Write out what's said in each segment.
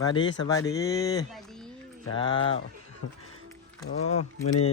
บายดีสบายดีสวัสดีเจ้าโอ้มื้อนี้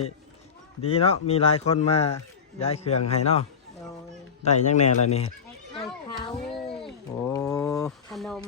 ดีเนาะมีหลายคนมาย้ายเครื่องให้เนาะโดยได้ยังแน่ละนี่ไก่ข้าวโอ้ขนม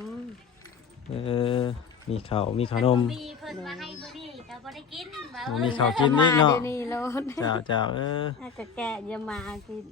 เออมีข้าวมีขนมมีเพิ่นมาให้มื้อนี้ก็บ่ได้กินบ่มีข้าวกินนี่เนาะดี๋ยวนี่โลดเจ้าเจ้าเออถ้าจะแกะอย่ามากิน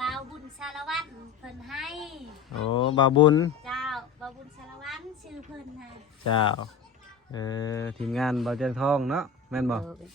บ่าวบุญสารวัตรเพิ่นให้โอ้บาบุญเจ้าบ่าวบุญสารวัตร ชื่อเพิ่นน่ะเจ้าเออทีมงานเบาเจียงทองเนาะแม่นบ่โดย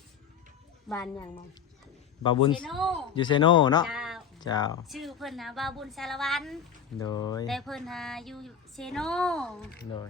บ้านอย่างมั้งบาบุญเซโนยูเซโนเนาะเจ้าเจ้าชื่อเพิ่นน่ะบ่าวบุญสารวัตรโดยแต่เพิ่นน่ะอยู่เซโนโดย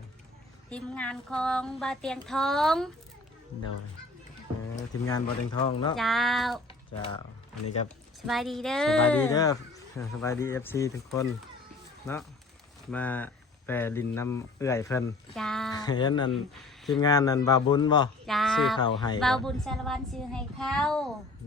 ทีมงานของบ่าวเตียงทองโดยเออทีมงานเบาเจียงทองเนาะเจ้าเจ้าอันนี้ครับสบายดีเด้อสบายดีเด้อสบายดีเอฟซีทุกคนเนาะมา แปรลินน้ำเอื่อยเพิ่นเจ้า เห็นอันทีมงานนันบาบุญบ่เจ้าชื่อเขาให้บ่าวบุญสารวัตรชื่อให้เข้า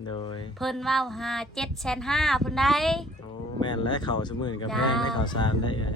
โดยเพิ่นเว้าหา7แสน5พุ่นได้ โอ้แม่นและเขาสมือกับจ้าแพงได้เขาวสารได้เอ้ย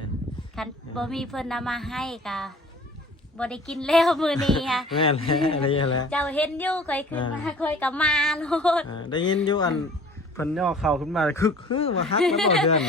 คันบ่มีเพิ่นนำมาให้กะบ่ได้กินแล้วมื้อนี้ค่ะ แม่นและอะไรแหละ เจ้าเห็นอยู่ค่อยขึ้นมาอ่า ค่อยกลับมาโลดอ่าได้ยินอยู่อัน เพิ่นย่อเข่าขึ้นมาคึกฮือมาฮักแล้วบ่เดือน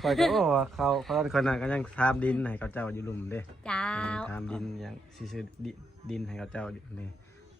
คอยก็โอ้ว่าเขาเขาคนนั้นก็ยังทามดินให้เขาเจ้าอยู่หลุมเด้เจ้าทามดินยังสิซื้อดิดินให้เขาเจ้าอยู่นี่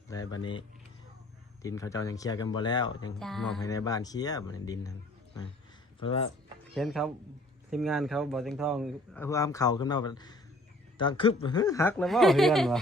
แล้วบัดนี้ ดินเขาเจ้ายังเคลียร์กันบ่แล้ว ยังมอบให้ในบ้านเคลียร์บัดนี้ดินนั้นนะเพราะว่าเห็นเขาทีมงานเขาบ่จังทองเอาอ้ามเข่าขึ้นมาแบบดังคึบฮึฮักแล้วบ่เฮือนวะ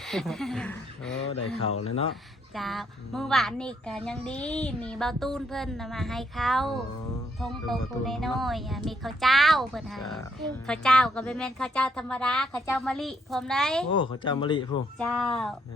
โอ้ได้เข่าเลยเนาะ เจ้ามื้อวานนี่ก็ยังดีมีเบาตูนเพิ่นนำมาให้เขาโอ้ทงโตปูน้อยๆอะมีข้าวเจ้าเพิ่นให้จ้าข้าวเจ้าก็บ่แม่นข้าวเจ้าธรรมดาข้าวเจ้ามะลิพร้อมได้โอ้เขาเจ้ามะลิผู้เจ้าเอ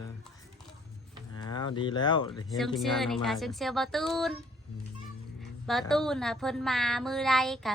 ออ้าวดีแล้วเห็นซึ่งทีมชื่งาอนนี่เอาก็มาซึ่งชื่อเบาตูนอืมเบาตูนน่ะเพิ่นมามื้อใดก็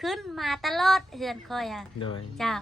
ขึ้นมาตลอดเฮือนค่อยอะโดยเจ้าอ่า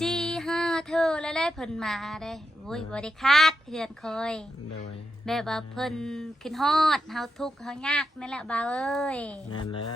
สี่ห้าเธอแล้วได้เพิ่นมาได้โอ้ยเออบ่ได้คาดเฮือนคอยโดยแบบว่าเพิ่นขึ้นฮอดเฮาทุกข์เฮายากนั่นแหละบ่าวเอ้ยนั่นแหละ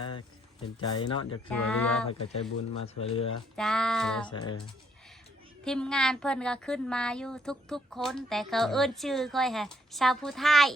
เป็นใจเนาะอยากช่วยเรือจ้าถ้าเกิดใจบุญมาช่วยเรือจ้าเออเออทีมงานเพิ่นก็ขึ้นมาอยู่ทุกๆคนแต่เขาเอิ้นชื่อค่อยค่ะชาวผู้ไทย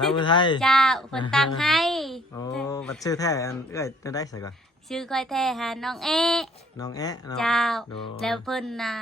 ชาวไทยเจ้าเพิ่นตั้งให้โอ้บัดชื่อแท้อันเอ้ยจะได้ใส่ก่อน ชื่อค่อยแท้หาน้องเอ๊ะน้องแอะเนาะเจ้า โดยแล้วเพิ่นน่ะ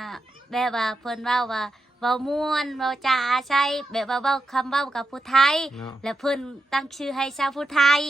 แบบว่าเพิ่นเว้าว่าเว้าม่วนเว้าจาใช่แบบว่าเว้าคำเว้ากับผู้ไทย เนาะแล้วเพิ่นตั้งชื่อให้ชาวผู้ไทย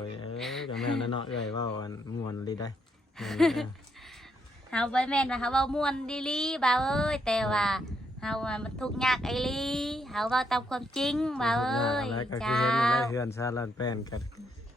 โดยเออกับแม่นแล้วเนาะเอ้ยเว่าอันม่วนเลยได้แม่นเออเฮาบ่แม่นว่าเฮาเว้าม่วนดีลีบ่าวเอ้ยแต่ว่าเฮาว่ามันทุกข์ยากไอ้ลีเฮาเว้าตามความจริงบ่าวเอ้ยแล้วก็คือเจ้าเห็นอยู่ได้เฮือนซาลันแป้นกัน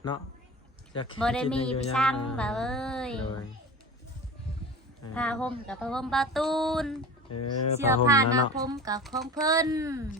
เนาะ จะบ่ได้มีคิพี่อยู่ช่างยังบ่าวเอ้ยโดยเออผ้าห่มกับผ้าห่มบ่าวตูนเออเสื้ผ้าอห่มผ้าหแล้วน้าเนาะผมกับของเพิ่น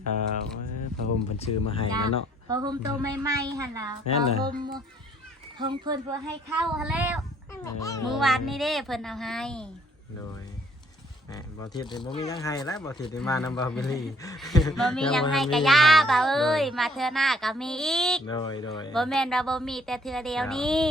อ่าเอ้ยผ้าห่มเพิ่นซื้อมาให้แล้วเนาะผ้าห่มตัวใหม่ๆหั่นล่ะแม่นผ้าน่ะห่มของเพิ่นเพื่อให้เข้าหั่นแล้วเออมื้อวานนี้เด้เพิ่นเอาให้โดย แหมบ่ทิดนี่บ่มีหยังให้แล้วบ่ทิดนี่มานำบ่าวเบลลี่บ่มีหยังให้กะยาบ่าวเอ้ย มาเทื่อหน้าก็มีอีกโดยโดยบ่แม่นว่าบ่มีแต่เทื่อเดียวนี้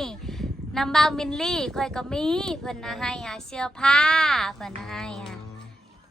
น้ำเบ้ามินลี่ค่อยก็มีเพิ่นน่ะให้หาเสื้อผ้าเพิ่นน่ะให้อะ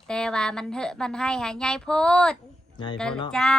แต่ว่ามันเหอะมันให้หาใหญ่โพดใหญ่ก็พอเลยเนาะเจ้า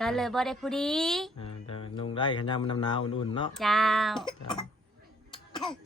ก็เลยบ่ได้ผู้ดีอ่าแต่นุ่งได้ขยามมันหนาวอุ่นๆเนาะเจ้าจ้ะ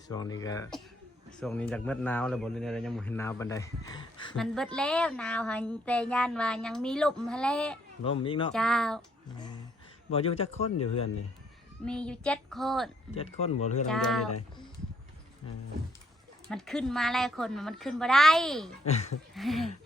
ช่วงนี้ก็ ช่วงนี้จากเมื่อหนาวแล้วบ่เลยเนี่ยยังบ่เห็นหนาวปานใดมันเบิดแล้วหนาวหันแต่ย่านว่ายังมีลมหั่นแหละลมอีกเนาะเจ้า อืมบ่อยู่จักคนอยู่เฮือนนี่มีอยู่เจ็ดคน เจ็ดคนบ่เฮือนหลังเดียวนี่จ้าได้อ่ามันขึ้นมาหลายคนมันขึ้นบ่ได้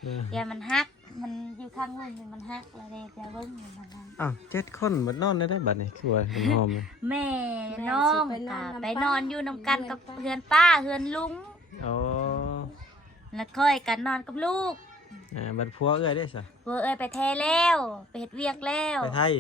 เอออย่ามันฮัก มันอยู่ข้างลุ่มนี่มันฮักแล้วเด้จะเบิ่งอยู่มันฮักอ้าวเจ็ดคนบ่นอนได้ได้บัดนี้คือว่าหอมๆเลยแม่น้องก็ไปนอนอยู่นำกันกับเฮือนป้าเฮือนลุงอ๋อแล้วค่อยกันนอนกับลูกอ่าบัดผัวเอ้ยได้ซะเวอเอ้ยไปแท้แล้วไปเฮ็ดเวียกแล้วไปไทย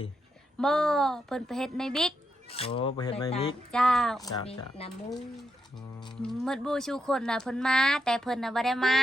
บ่เพิ่นไปเฮ็ดในบิ๊กโอ้ไปเฮ็ดใบมิกเจ้าจ้าจ้าน้ำมู อ๋อมืดบูชูคนน่ะเพิ่นมา แต่เพิ่นน่ะบ่ได้มา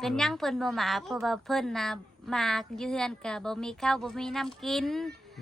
เป็นหยังเพิ่นบ่มาเพราะว่าเพิ่นน่ะมาอยู่เฮือนก็บ่มีข้าวบ่มีน้ำกิน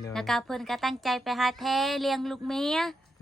เดี๋ยวแล้วก็เพิ่นก็ตั้งใจไปหาแท้เลี้ยงลูกเมีย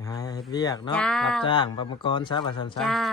หาเฮ็ดเวียกเนาะเจ้ารับจ้างประมกรซะว่าซั่นซะเจ้า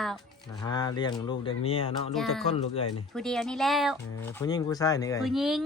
นะฮะเลี้ยงลูกเลี้ยงเมียเนาะลูกเจ้า จะคนลูกเอ้ยนี่ผู้เดียวนี่แล้ว เออผู้หญิงผู้ชายนี่เอ้ยผู้หญิง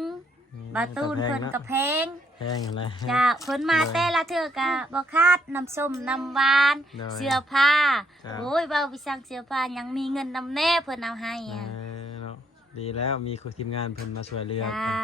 อืมบาตูนแต่แพเพิ่งนเนาะกระเพง แพงอะไร จ้าเพิ่นมาแต่ละเทื่อกะบ่คาดน้ำส้มน้ำหวานโดยเสื้อผ้าจ้าโอ้ยเบาไปสั่งเสื้อผ้ายังมีเงินนำแน่เพิ่นเอาให้เออะอเนาะดีแล้วมีครูทีมงานเพิ่นมาช่วยเหลือ จ้า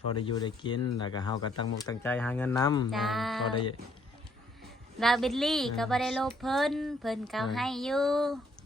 พอได้อยู่ได้กินแล้วก็เฮาก็ตั้งมุกตั้งใจหาเงินนำจ้า พอได้ บาเบลลี่ก็บ่ได้โลภเพิ่นเพิ่นก็เออให้อยู่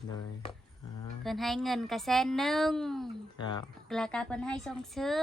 เลยอ่าเพิ่นให้เงินก็แสนหนึง เจ้าแล้วก็เพิ่นให้ส่งซื้อ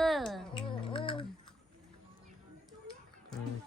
เออ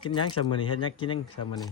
กินหยังซะมื้อนี้เฮ็ดหยังกินหยังซะมื้อนี้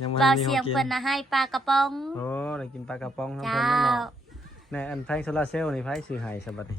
ยังบ่บ่ทันมีเสียงของกินเพิ่นน่ะให้ปลากระป๋อง โอ้ได้กินปลากระป๋องน้ำเจ้าเพิ่นนั่นเนาะในอันแพงโซลาร์เซลล์นี่ไผซื้อให้ซะบัดนี้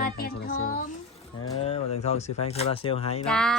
บาเตียงทองเออบ่เตียงทองซื้อแพงโซลาร์เซลล์ให้เนาะเจ้า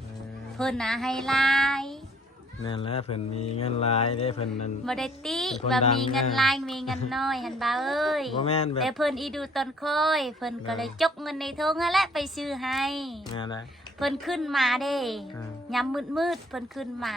เออเพิ่นน่ะให้หลายนั่นแหละเพิ่นมีเงินหลายได้เพิ่นนั่น บ่ได้ติเป็นคนว่าดังมีเงินนะ หลายมีเงินน้อยหันบ่าเอ้ย บ่แม่นแบบแต่เพิ่นอีดูต้นคอย เพิ่นก็เลยจกเงินในทงนั่นแหละไปซื้อให้ นั่นแหละ เพิ่นขึ้นมาเด้อ่า ยามมืดๆเพิ่นขึ้นมา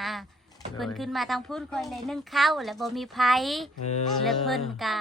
โดยเพิ่นขึ้นมาทางพูนคอยเลยนึ่งข้าวแล้วบ่มีไผเออแล้วเพิ่นก็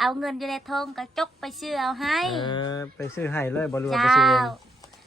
เอาเงินอยู่ในทงก็จกไปซื้อเอาให้เออไปซื้อให้เลยบ่รู้ว่าไปเจ้าซื้อเอง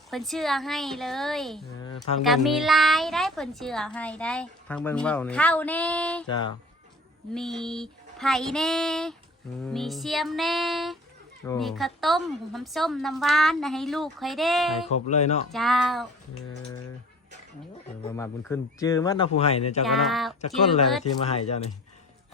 เพิ่นชื่อเอาให้เลยเออพังก็เบิ่งมีลายได้เพิ่นชื่อเอาให้ได้พังเบิ่งมีเว้านี่ข้าวแน่ เจ้ามีไผ่แน่ อืมีเสียมแน่ โอ้ มีข้าวต้มน้ำส้มน้ำหวานนะให้ลูกค่อยเด้ให้ครบเลยเนาะเจ้า เออเออประมาณบุญขึ้นจื้อมันเนาะผู้ให้เนี่ยเจ้าก็เนาะเจ้าจักคนแหละจื้อเบิดที่มาให้เจ้านี่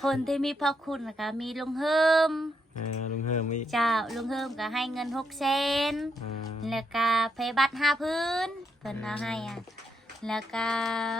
คนที่มีพระคุณนะคะมีลุงเฮิมเออลุงเฮิมอีกเจ้าลุงเฮิมก็ให้เงินหกเซนอ่าแล้วก็เพบัตรห้าพื้นเพิ่นเอาให้อะแล้วก็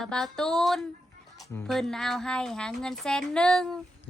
เบาตูนอืม เพิ่นเอาให้หาเงินแสนหนึ่ง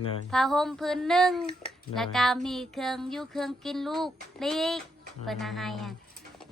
เลย ผ้าห่มพื้นหนึ่งได้ แล้วก็มีเครื่องอยู่เครื่องกินลูกเล็กเพิ่นเอาให้อะ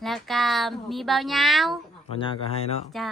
แล้วก็มีเบายาววันย่างก็ให้เนาะเจ้า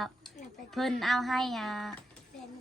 เพิ่นเอาให้อะ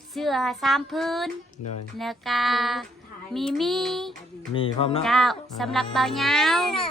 เสื้อสามพื้น เลยแล้วก็มีมีมีพร้อมเนาะเจ้าสำหรับเบายาวเลย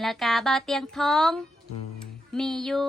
แล้วก็เบาเตียงทอง อืมมีอยู่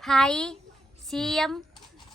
ไผ่เสียม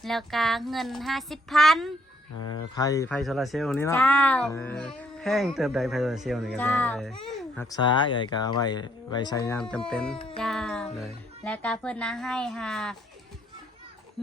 แล้วก็เงินห้าสิบพันเออไพ่ไพ่โซลาร์เซลล์นี่เนาะเจ้า เออแพงเติบใดไพ่โซลาร์เซลล์นี่ก็ได้เจ้า เออรักษาใหญ่ก็เอาไว้ไว้ใช้ยามจำเป็นเจ้า เลยแล้วก็เพิ่นนะให้หา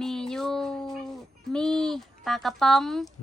มีอยู่มีปลากระป๋อง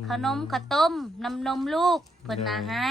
ขนมข้าวต้มน้ำนมลูก เพิ่นนะให้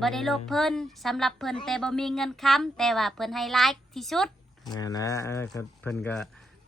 บ่ได้ลบเพิ่นสำหรับเพิ่นแต่บ่มีเงินค้ำแต่ว่าเพิ่นให้หลายที่สุดนี่นแหละเออก็เพิ่นก็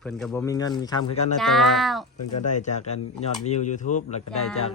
เพิ่นก็บ่มีเงินมีคำคือกันนะเจ้าแต่ว่าเพิ่นก็ได้จากอันยอดวิว YouTube แล้วก็ได้เจ้าจาก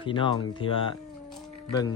พี่น้องที่ว่าเบิ่ง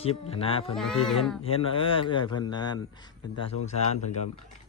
คลิปนะนะเพิ่นเจ้าบางทีก็เห็นเห็นว่าเออเอ้ยเพิ่นนั่นเป็นตาสงสารเพิ่นก็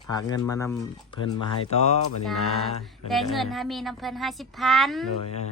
ฝากเงินมานำเพิ่นมาให้ต่อบัดนี้นะพิ่แต่ก็เงินถ้ามีน้ำเพิ่นห้าสิบพันโดยอ่า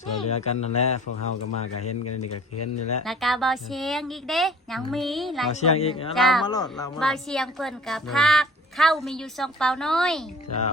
ช่วยเหลือกันนั่นแหละพวกเฮาก็มาก็เห็นกันนี่ก็เห็นนี่แหละ แล้วก็เบาเชียงอีกเด้ยังมีหลายเอาเสียงอีกคนเอาเจ้าเรามาโลดเรามาโลเบาดเชียงเพิ่นกับภาคเข้ามีอยู่สองเปาน้อย เจ้า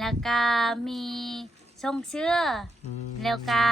แล้วก็มีทรงเชื่ออืมแล้วก็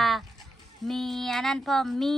มีอันนั้นพร้อมมี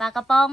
ปลากระป๋อง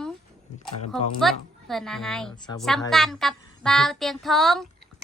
ปากกันครบปองเบิดเนาะ เพิ่นเอาให้เออสาวบัวไทย สำคัญกับบ่าวเตียงทอง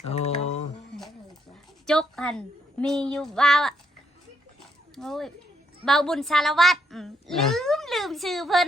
โอ้จกหันมีอยู่บ่าวอะโอ้ยบ่าวบุญสารวัตรอืมลืมลืมชื่อเพิ่น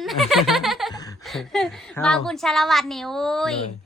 บ่าวบุญสารวัตรนี่โอ้ย เลย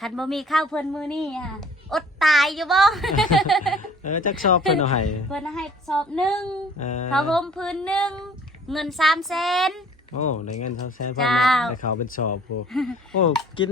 คันบ่มีข้าวเพิ่นมื้อนี้อะ อดตายอยู่บ่ เออจักชอบเพิ่นเอาให้เพิ่นให้สอบหนึ่งเออข้าวห่มพื้นหนึ่งเงินสามแสน โอ้ได้เงินเท่าแสนพอเจ้าเนาะได้เขาวเป็นสอบโอ้โอ้กิน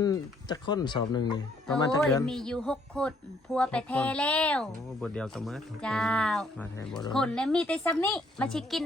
จักคนสอบหนึงนี่ประมาณจักโอ้ยเดือนมีอยู่หกคนพัวไปแท้แล้ว โอ้บทเดียวก็หมดเจ้ามาแท้บ่โดคนเนี่ยมีแต่ซ้ำนี้มันสิกิน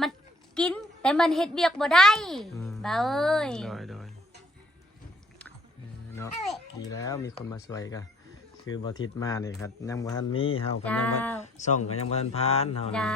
มันกิน แต่มันเฮ็ดเบียกบ่ได้อืมบ่าวเอ้ย โดยโดยเออเนาะดีแล้วมีคนมาช่วยกัน คือบ่ทิศมานี่ครับยังบ่ทันมีเฮาเพิ่นเจ้ายังบ่ซ่องก็ยังบ่ทันผ่านเฮานะเจ้า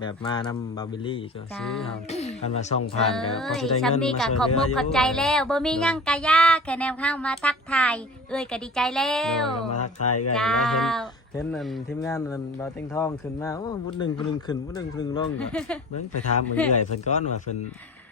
แบบมานำบาบิลลี่ก็เจ้าซื้อเฮาคันว่าซ่องผ่านก็พอเอ้ยสิได้เงินซ้ำนี้มาก็ช่วยขอบเหลืมุอกอยู่ขอบใจแล้วบ่มีหยังกะยาแค่แนวข้างมาทักทายเอ้ยก็ดีใจแล้เดี๋ยววก็มาทักทายกันเจ้าแล้วเห็นเห็นอันทีมงานอันบ่าวเต็งทองขึ้นมาโอ้บุญหนึงบุญหนึงขึ้นบุญหนึงบุญหนึงลงก็เบิ่งไปถามมื้อเอื้อยเพิ่นก่อนว่าเพิ่น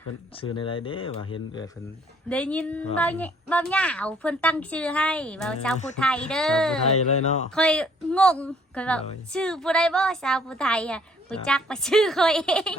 พิ่นซื้อในใดเด้ว่าเห็นเอื้อยเพิ่น ได้ยินว่าเบาเนี่ยเบาเหยาวเพิ่นตั้งชื่อให้เบาชาวผู้ไทยเด้ชาวอผู้ไทยเลยเนาะเคยงงเคยแบบโดยชื่อผู้ใดบ่ชาวผู้ไทยอะผู้จักไปชื่อเคยเอง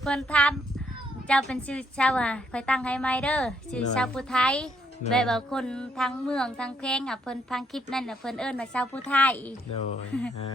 เพิ่นทำเจ้าเป็นชื่อชาวอะคอยตั้งให้ไหมเด้อชื่อชาวผู้ไทยโดยแบบว่าคนทางเมืองทางเพลงอะเพิ่นทางคลิปนั่นน่ะเพิ่นเอิ้นว่าชาวผู้ไทย โดยอ่า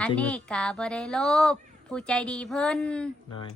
อันนี้ก็บ่ได้โลภ ผู้ใจดีเพิ่นโดย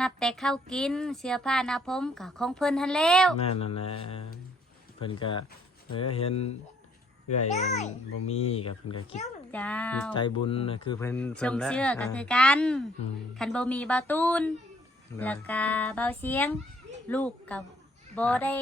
นับแต่ข้าวกินเสื้อผ้าหน้าผมก็ของเพิ่นทันแล้ว แม่นนั่นแหละเพิ่นก็เออเห็นเอื้อยมันบ่มีก็เพิ่นก็คิดเจ้ามีใจบุญน่ะคือเพิ่นชเพิ่นมและเสื้อก็คือกันอืมคันบ่มีบ่าวตูน โดย แล้วก็เบาเสียง ลูกกับบ่ได้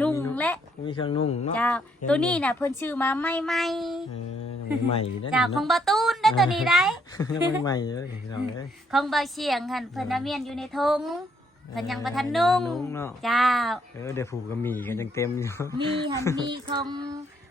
นุ่งและมีเครื่องนุ่งเนาะเจ้าเห็นตัวนี้น่ะเพิ่นชื่อมาใหม่เออยังใหม่ๆๆได้เจ้าของบ่าวตูนได้อตัวนี้ได้ยังใหม่ๆอยู่เลยพี่น้องเอ้ยของเบาเสียงหั่นเพิ่นน่ะเมียนอยู่ในธงเพิ่นยังบ่ทันนุ่งนุ่งเนาะเจ้า เออเดี๋ยวผูกกับหมี่กันยังเต็มอยู่มีหั่นมีของ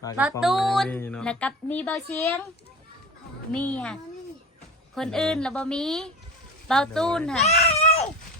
ปลากระเบาป๋องตูนก็ยังมีเนาะแล้วกับมีเบาเสียง มีค่ะคนอื่นแล้วบ่มีเบาตูนค่ะ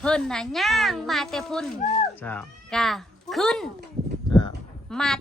เพิ่นน่ะย่างมาแต่พุ่นเจ้าก็ ขึ้นเจ้ามา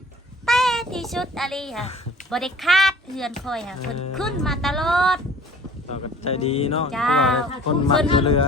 เต้ที่ชุดอะไรค่ะบริคาดเฮือนคอยค่ะเพิ่นเออขึ้นมาตลอด เราก็ใจดีเนาะเจ้า เพราะว่าคนมักเรือ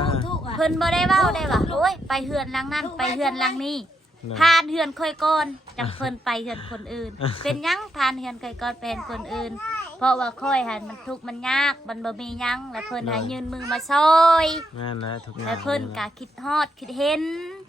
เพิ่นบ่ได้เว้าได้ว่าโอ้ยไปเฮือนหลังนั้นไปเฮือนหลังนี้เนาะผ่านเฮือนคอยก่อนจักเพิ่นไปเฮือนคนอื่น เป็นหยังผ่านเฮือนคอยก่อนเป็นคนอื่น เพราะว่าคอยหันมันทุกข์มันยากมันบ่มีหยังแล้วเพิ่นหายืนมือมาซอย แม่นแล้วทุกอย่างแล้วเพิ่นก็คิดฮอดคิดเห็น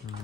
อืม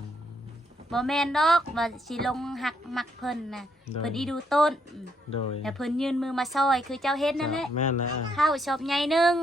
บ่แม่นดอกว่าสิลงหักมักเพิ่นน่ะโดย เพิ่นอีดูต้นโดยแล้วเพิ่นยืนมือมาซอยคือเจ้าเฮ็ดนั่นแหละแม่นแล้วข้าวชอบใหญ่หนึง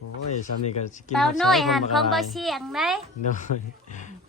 โอ้ยสามีก็สิกินเปล่าน้อยหันข้าวของบ่ซยเสียงได้โดย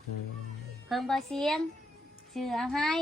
เออของบ่เสียงเชื่อให้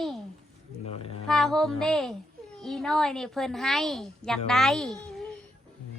โดยอ่ผ้าห่มเด้อีน้อยนี่เพิ่นให้อยากได้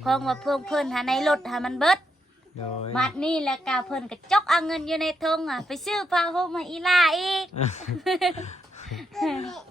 ของว่าเพิ่นเพิ่นหาในรถหามันเบิด โดยบัดนี้แล้วก็เพิ่นก็จกเอาเงินอยู่ในทงอะ ไปซื้อผ้าห่มให้อีหล่าอีก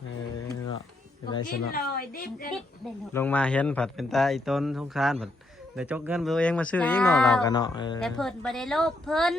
เออเนาะจะได้สกินนุกเลยดิบดิบได้ลูกลงมาเห็นผัดเป็นตาอีต้นสงสารผัดได้จกเงินตัวเองมาซื้ออีกเนาะเรากันเนาะเออแต่เพิ่นบ่ได้โลภเพิ่น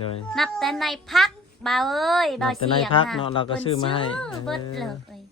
โดยนับแต่ในพักบ่าวเอ้ยบ่าวนับแต่เสีในยงพักค่ะเนาะเราก็ซื้อมาให้เพิ่นซื้อเบิดเอเลอย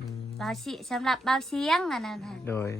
อืมบ่าวสิสำหรับบ่าวเสียงอันนั้นค่ะโดย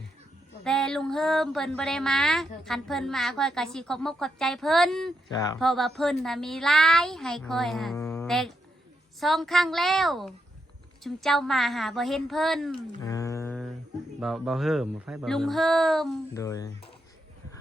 แต่ลุงเฮิมเพิ่นบ่ได้มาคันเพิ่นมาค่อยก็สิขอบมกขอบใจเพิ่นเจ้าเพราะว่าเพิ่นน่ะมีหลายให้ค่อยค่ะอ๋อแต่สองครั้งแล้วชุมเจ้ามาหาบ่เห็นเพิ่นอ่าเบาเบาเฮิมไฟเบาลุงเฮิมเฮิมโดย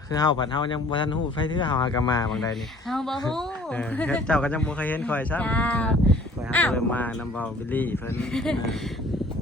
คือเฮาผัดเฮายังบ่ทันฮู้ไฟถือเฮาหากะมาบางใดนี่เฮาบ่ฮู้เออเจ้าก็ยังบ่เคยเห็นคอยซ้ำจ้าคอยหาอ้าวเริ่มมานำเบาบิลลี่เพิ่นอ่า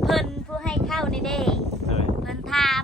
เพิ่นผู้ให้เข้านี่เด้โดยเพิ่นถาม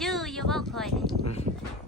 จื้ออยู่บ่ค่อยนี่อืม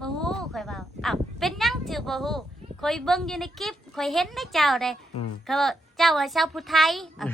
บ่ฮู้ข่อยเว้าอ้าวเป็นหยังจื้อบ่ฮู้ข่อยเบิ่งอยู่ในคลิปข่อยเห็นในเจ้าเด้อืมก็ว่าเจ้าว่าชาวพุทธไทยอ้าว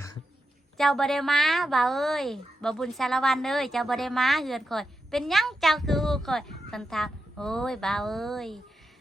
เจ้าบ่ได้มาบ่าวเอ้ยบ่บุญสารวันเอ้ยเจ้าบ่ได้มาเฮือนข่อย เป็นหยังเจ้าคือฮู้ข่อยเพิ่นถามโอ้ยบ่าวเอ้ย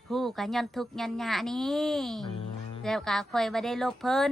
ฮู้ก็ย้อนทุกข์ย้อนยากนี่อ่าแล้วก็ข่อยบ่ได้ลบเพิ่น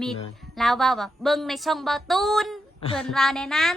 มีโดยลาวเว้าว่าเบิ่งในช่องเบาตูน เพิ่นว่าในนั้น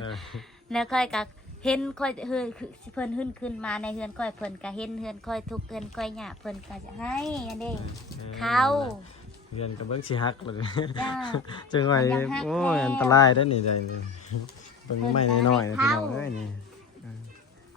โดยแล้วค่อยก็ เห็นค่อยเฮือนคือเพิ่นขึ้นขึ้นมาในเฮือนค่อยเพิ่นก็เห็นเฮือนค่อยทุกข์เฮือนค่อยยากเพิ่นก็จะให้อันนี้เข้าเรียนกับเบิ่งสิฮักเลยจ้าจังไว้ยังฮักโอ้ยแล้วอันตรายเด้อนี่ได้เลยเบิ่งไม่น้อยๆนะพี่น้องเอ้ยนี่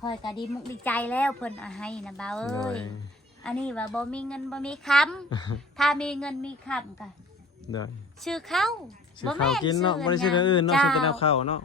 ค่อยก็ดีมุกดีใจแล้วเพิ่นเอาให้นะบ่าวโดเอ้ยยอันนี้ว่าบ่มีเงินบ่มีคำถ้ามีเงินมีคำก็โดยชื่อเข้าซื้อข้าวกินเนาะบ่ได้ซื้ออย่างอื่นเนาะซื้อแต่แนวข้าวเนาะ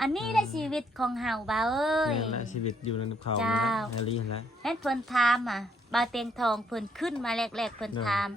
อันนี้ได้ชีวิตของเฮาบ่าวเอ้ย นี่นแหละชีวิตอยู่ในข้าวเจ้า นี่แหละแอรี่แหละแม่นเพิ่นถามอะบาวเตียงทองเพิ่นขึ้นมาแรกๆเพิ่นเด้อถาม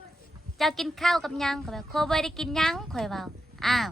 เจ้ากินข้าวกับหยังก็แบบโคบ่ได้กินหยังข่อยเว้าอ้าว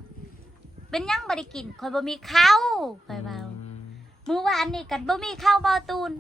เป็นหยังบ่ได้กินข่อยบ่มีข้าวข่อยเว้าอืมมื้อวานนี่กันบ่มีข้าวบ่ตูน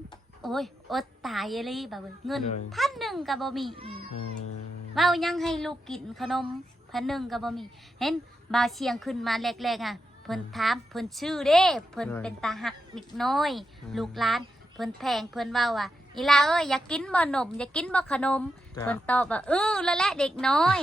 โอ้ยอดตายอีหลีบ่าเว้ยเงินเด้อพันหนึ่งก็บ่มีอีกเออเว้ายังให้ลูกกินขนมพันหนึ่งก็บ่มี เห็นบ่าวเชียงขึ้นมาแรกๆอะ เพิ่นถามเพิ่นชื่อเด้เพิ่นเป็นตาหักเด็กน้อย ลูกหลานเพิ่นแพงเพิ่นเว้าว่าอีลาเอ้ยอยากกินบ่นมอยากกินบ่ขนมจ้ะเพิ่นตอบว่าเออแล้วแหละเด็กน้อย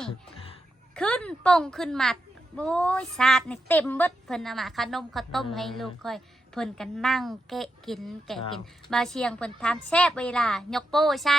ขึ้นป่งขึ้นมัดโอ้ยสาดนี่เต็มเบิดเพิ่นเอามาขนมข้าวต้มอ่าให้ลูกค่อยเพิ่นพิ่นก็นั่งแกะกิน แกะกินบาวเชียงเพิ่นทำแซ่บเวลายกโป้ใช่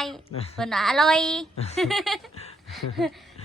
เพิ่นว่าอร่อย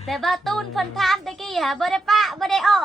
แต่บ่าวตูนเพิ่นทานตะกี้ค่ะบ่ได้ปะบ่ได้อ้อ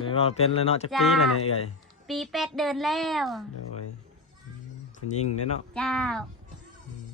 เดี๋ยวเราเป็นแล้วเนาะจักจ้าปีแล้วเนี่ยเอ้ยปีเป็ดเดินแล้ว โดยอืมผู้หญิงเด้เนาะเจ้า อืม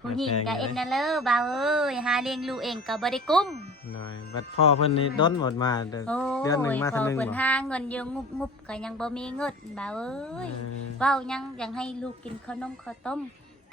ผู้หญิงก็แพงอยู่เอ็นนั่นเลยบ่าวเอ้ยหาเลี้ยงลูกเองก็บ่ได้กุ้ม โดยบัดพ่อเพิ่นนี่ด้นหมดมาเดือนโอ้เดือนหนึงยมาพเท่าอนึงเพิ่นบ่หาเงินเยอะงุบงุบก็ยังบ่มีเงินบ่าวเอ้ย เออเว้ายังยังให้ลูกกินขนมข้าวต้ม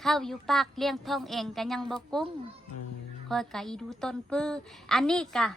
ข้าวอยู่ปากเลี้ยงท้องเองก็ยังบ่กุ้ม เออ คอยกะอีดูต้นปื้ออันนี้กะ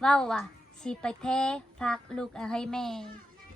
เว้าว่าสิไปแท้ฝากลูกเอาให้แม่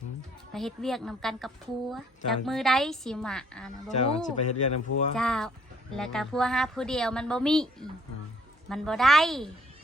หืมไปเฮ็ดเวียกนำกันกับผัวจ้ะจากมือใดสิมาอ่านะบ่เจ้ารู้สิไปเฮ็ดเวียกนํผัวเจ้า แล้วก็ผัวหาผู้เดียวมันบ่มี อืม มันบ่ได้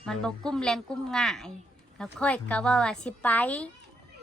มันบ่เออกุ้มแรงกุ้มง่ายแล้วค่อยก็ว่าว่าสิไป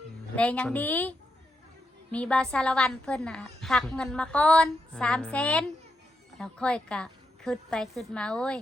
อืมแต่ยังดี มีบาสารวันเพิ่นน่ะพักเงินมาก่อนเออสามแสนแล้วค่อยก็ขึ้นไปขึ้นมาโอ้ย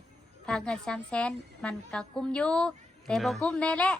พักเงินสามแสนมันก็กุ้มอยู่ แต่บ่กุ้มแน่แหละ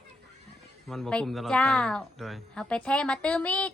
มันบ่ไปคุมตลอดเจ้า โดยเอาไปแทมาตื้มอีก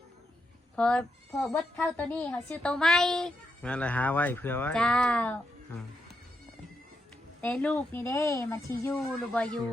พอพอเบดเข้าตัวนี้เขาซื้อตัวใหม่งั้นเลยหาไว้เพื่อไว้เจ้า อืมแต่ลูกนี่เด้มันชิอยู่หรือบ่อยู่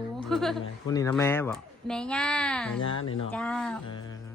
แม่ผู้นี้นะแม่บ่แม่ย่าแม่ย่านี่เนาะเจ้า เออ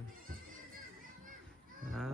เอา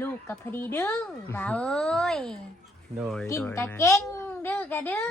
ลูกกับพอดีดื้อบ่าวเอ้ยโดยกินโดยกะแม่ เก่ง ดื้อกะดื้อ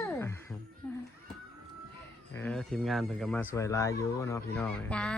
เออทีมงานเพิ่นก็มาสวยหลายอยู่เนาะพี่น้องเจ้า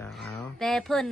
จ้าเอาแต่เพิ่น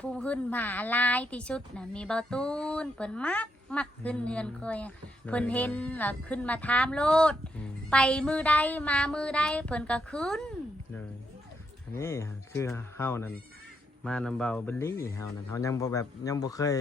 ผู้ขึ้นหมาลายที่ชุดน่ะมีเบาตูนเพิ่นมักมักขึ้นเนือนคอยอะเพิ่นเห็นแล้วขึ้นมาถามโลดอืมไปมือใดมามือใดเพิ่นก็ขึ้นเลยอันนี้คือเฮานั่นมานำเบาเบลลี่เฮานั่นเฮายังบ่แบบยังบ่เคย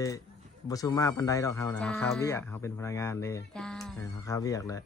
บ่สู้มาปานใดดอกเฮานะจ้าเฮาข้าวเวียกเฮาเป็นพนักงานเด้จ้าเออเฮาข้าวเวียกเลย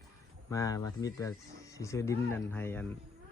มามามิดแบบสิซื้อดินนั่นให้อัน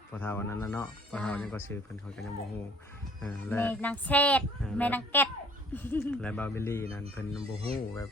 พ่อเฒ่าอันนั้นน่ะเนาะพ่อเฒ่ายังก็ซื้อเพิ่นเขาก็ยังบ่ฮู้เออและ แม่นางเศษเออแม่นางแก็ดและเบาเบลลี่นั่นเพิ่นบ่ฮู้แบบ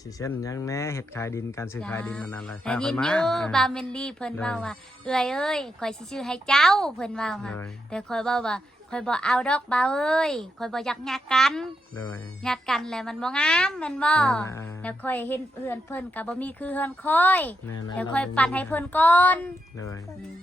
สิเช่นหยังแหน่เฮ็ดขายดินการซื้อขายดินนั่นนั่นล่ะแต่ยินมาอยู่เออ บาเมนลี่เพิ่นเลยเว้าว่าเอ้ยเอ้ยข่อยสิชื่อให้เจ้าเพิ่นเว้าค่ะเลย แต่ข่อยเว้าว่าข่ อยบ่เอาดอกบ่าวเอ้ยข่อยบ่อยากญาติกันเลยญาติกันแล้วมันบ่งามแมันบ่นั่นล่ะแล้วค่อยเห็นเพื่อนเพิ่นก็บ่มีคือเฮือนค่อยนั่นล่ะแล้วค่อยปั่นให้เพิ่นก่อนเลยอืม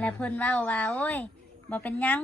แล้วเพิ่นเว้าว่าโอ้ยบ่เป็นหยัง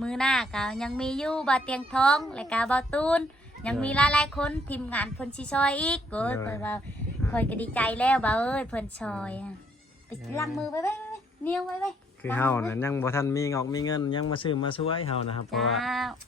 มือหน้าก็ยังมีอยู่บ่เตียงทองและก็บ่ตูนยังมีหลายๆคนทีมงานเพิ่นสิช่วยอีกเอ้ยข่อยว่าข่อยก็ดีใจแล้วบ่าเอ้ยเพิ่นช่วยอะไปล้างมือไว้ไว้ไว้เหนียวไว้ไว้ คือเฮานั่นยังบ่ทันมีงอกมีเงิน ยังมาซื้อมาช่วยเฮานะครับ เพราะจ้าว่า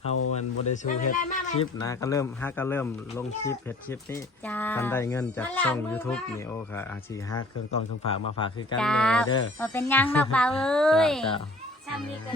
เฮามันบ่ได้สู้เฮ็ดคลิปนะก็เริ่มฮาก็เริ่มลงคลิปเฮ็ดคลิปนี้จ้าคันได้เงินจากช่อง YouTube นี่โอ้ค่ะอาจสิหาเครื่องต้องเครื่องฝากมาฝากคือกันจ้าเลยเด้อบ่เป็นหยังดอกบ่าเอ้ยจ้า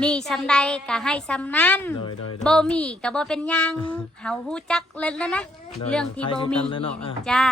มีซำใดก็ให้ซำนั้นโดยโดยโดยบ่มีก็บ่เป็นหยังเฮาฮู้จักเลยแล้วนะโดยเรื่องที่บ่มีไปคือกันเลยเนาะอะเจ้า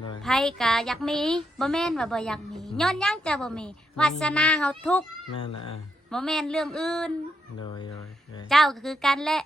โดย ไผก็อยากมีบ่แม่นว่าบ่อยากมีย้อนหยังจะบ่มีวาสนาเฮาทุกข์แม่นละอะบ่แม่นเรื่องอื่น โดยโดยโดย เจ้าก็คือกันแหละ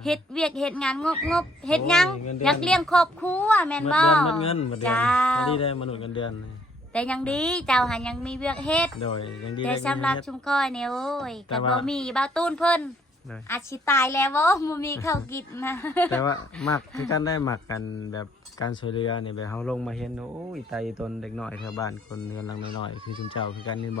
เฮ็ดเวียกเฮ็ดงานงบงบเฮ็ดหยังโอ้ยเงินเดือน อยากเลี้ยงครอบครัวแม่นหมบ่ดเดือนหมดเงินหมดเดือนเจ้าอันนี้ได้มนุษย์เงินเดือนเลยแต่ยังดีเจ้าหันยังมีเวียกเฮ็ดโดยยังดีแต่ได้สำหรับเงินเดือน ชุมก้อยเนี่ยโอ้ยแต่ก็ว่า บ่มีบ่าวตูนเพิ่น โดยอาจสิตายแล้วบ่บ่มีข้าวกินนะ แต่ว่ามักคือกันได้มักกันแบบการช่วยเหลือนี่แบบเฮาลงมาเห็นโอ้ยไตตนเด็กน้อยแถวบ้านคนเรือนหลังน้อยๆคือชุมเจ้าคือกันนี่บ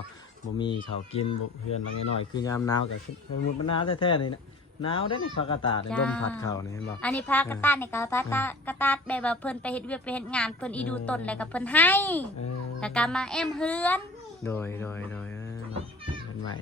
อกบ่มีข้าวกินบ่เรือนหลังน้อยๆคือยามหนาวก็คือสมมุติมันหนาวแท้ๆนี่นะหนาวได้นี่ฟ้ากระตาดนี่จ้า ลมพัดเข้านี่เห็นบ่ อันนี้พากระตาดนี่ก็พากระกระตาดแบบว่าเพิ่นไปเฮ็ดเวียกไปเฮ็ดงานเพิ่นอีดูต้นแล้วก็เพิ่นให้เออแล้วก็มาแอมเฮือน โดยโดยโดยเออเนาะเป็นใหม่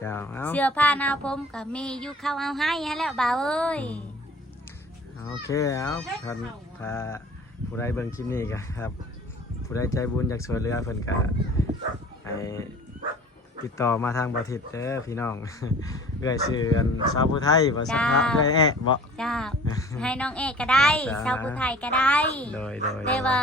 เจ้าเอ้าเสื้อผ้าหน้าผมก็มีอยู่เข้าเอาให้ให้แล้วบ่าวเอ้ยเอาโอเคเอาท่านถ้าผู้ใดเบิ่งคลิปนี้ก็ครับ ผู้ใดใจบุญอยากช่วยเหลือเพิ่นก็ให้ติดต่อมาทางบ่ทิศเด้อพี่น้อง เอื้อยชื่ออันสาวผู้ไทยบ่สักพักเอื้อยแอะบ่จ้า ให้น้องเอกก็ได้จ้า ชาวผู้ไทยก็ได้ โดยโดย แต่ว่า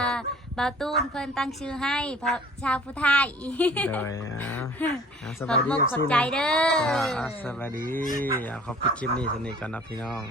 บ่าวตูนเพิ่นตั้งชื่อให้เพราะชาวผู้ไทยโดยเอาเอาสขอบายบดีมุกขอบสิใจนะเด้จ้าอเอาสวัสดีเอาขอบปิดคลิปนี้สนิทก่อนนะพี่น้อง